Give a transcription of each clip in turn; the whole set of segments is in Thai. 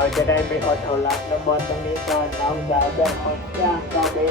เราจะได้ไม่อดเอารับน้ำมันตรงนี้ก่อนเอาจะเอาแบบคนยากก็ได้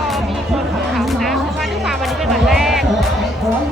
พอมีคนถามนะเพราะว่าที่มามวันนี้เป็นวันแรก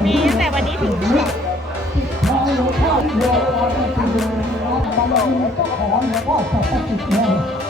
มีตั้งแต่วันนี้ถึงที่สองโ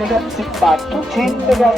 นะครับสิบบาททุกชิ้นนะครับ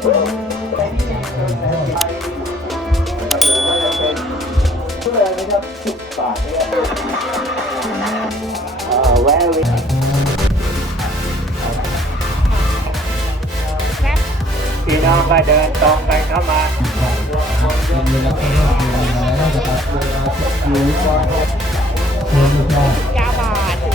เพื่อนะครับสิบบาทเนี่ยอ่อแวะเวียนแซ่บพี่น้องก็เดินตรงไปเข้ามาเก้าบ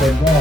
คนก็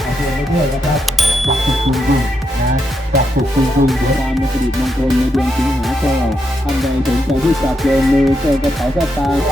เอาตัวไปด้วยนะครับปักจุดจริงๆนะปักจุดจริงๆเดี๋ยวตามมาประดิษฐ์มงคลในเดือนสิงหาคมท่านใดสนใจที่จับโยนมือเจอกระเป๋าสตางค์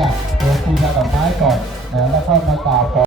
จับโยนทีละดอกไม้ก่อนนะแล้วค่อยมากราบขอ